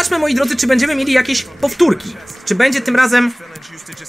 Zobaczmy, moi drodzy, czy będziemy mieli jakieś powtórki. Czy będzie tym razem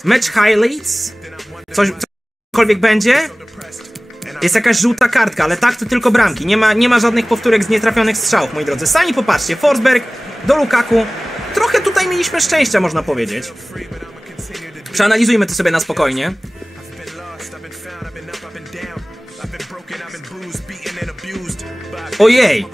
match highlights? Coś, cokolwiek będzie? Jest jakaś żółta kartka, ale tak to tylko bramki. Nie ma, nie ma żadnych powtórek z nietrafionych strzałów, moi drodzy. Sami popatrzcie, Forsberg do Lukaku. Trochę tutaj mieliśmy szczęścia, można powiedzieć. Przeanalizujmy to sobie na spokojnie. Ojej!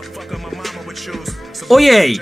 Ojej!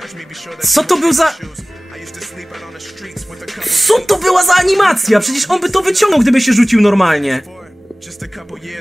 Co to był za... Co to była za animacja? Przecież on by to wyciągnął, gdyby się rzucił normalnie.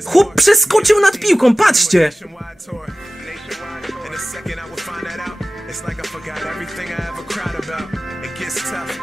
Chłop przeskoczył nad piłką, patrzcie!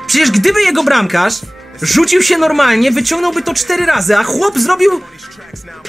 Przecież gdyby jego bramkarz rzucił się normalnie, wyciągnąłby to cztery razy, a chłop zrobił...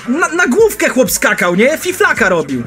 Na, na główkę chłop skakał, nie? Fiflaka robił.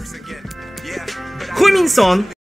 Huiminson